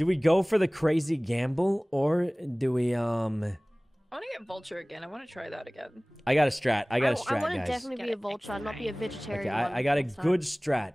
Do we go for the crazy gamble or do we um I want to get vulture again. I want to try that again. I got a strat. I got a I strat, I want to guys. definitely Get be a it vulture, not be a vegetarian. Okay, I, I got a next time. good strat.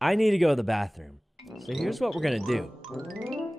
I need to go to the bathroom. So here's what we're gonna do.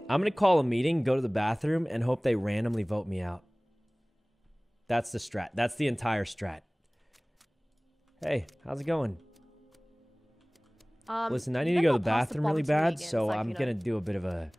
I'm gonna call a meeting, go to the bathroom, and hope they randomly vote me out. That's the strat. That's the entire strat. Hey, how's it going? Um, Listen, I need to go to the bathroom really bad, again, so like, I'm you know. gonna do a bit of a.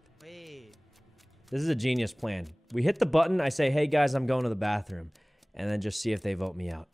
Wait. This is a genius plan. We hit the button. I say, "Hey guys, I'm going to the bathroom," and then just see if they vote me out.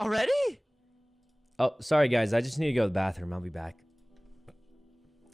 Already? Oh, sorry guys. I just need to go to the bathroom. I'll be back.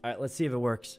All right, let's see if it works.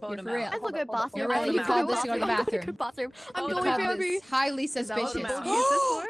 Vote him for real. out. I have to go bathroom. You're I right, have you to called go this to go to the bathroom. Bathroom. I'm You the going called baby. this highly that what suspicious.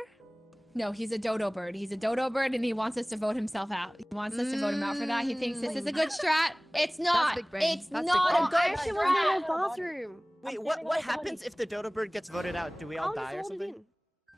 No, he's a dodo bird. He's a dodo bird, and he wants us to vote himself out. He wants us to vote him out for that. He thinks this is a good mm. strat. It's not. big brain. It's That's big not brain. a good I actually want to go strat. the bathroom. Wait, what what happens if the dodo bird gets voted out? Do we all I'll die or just hold it something? in.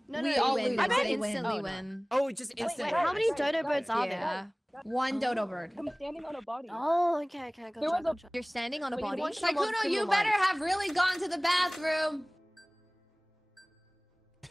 No, We no, all win. lose. I I bet bet win. instantly Oh, win. Oh, just instantly. wait, how many dodo birds are there? Yeah. One dodo bird. I'm standing on a body. Oh, okay, okay, There gotcha, was a- gotcha. You're standing on a body. one- Someone Sykkuno, you better have really gone to the bathroom.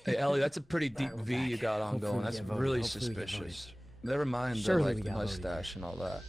Hey Ellie, that's a pretty deep Alright, we're V you got on Hopefully going. That's voted. really Hopefully suspicious. Never mind Surely the like the got voted, mustache and all that.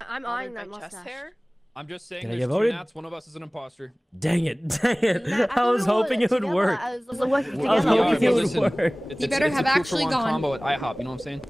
I'm Bothered eyeing that chest mustache. hair? I'm just saying Did I there's get two voted? Nats, one of us is an imposter. Dang it! Dang it! Nah, I thought was hoping it would together. work. I was working I was hoping Yeah, it would listen, work. It's, You better it's have a actually for one gone. combo at IHOP. You know what I'm saying?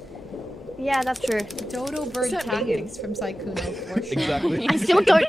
Yeah, that's true. Dodo bird that tactics from Sykkuno for sure. Exactly. I still don't.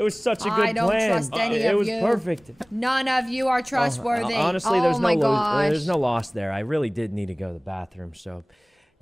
It was such a good don't plan. trust any uh, it of was you. perfect. None of you are Oh, trustworthy. honestly, oh there's no lo- uh, there's no loss there. I really did need to go to the bathroom, so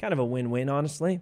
kind of a win-win, honestly.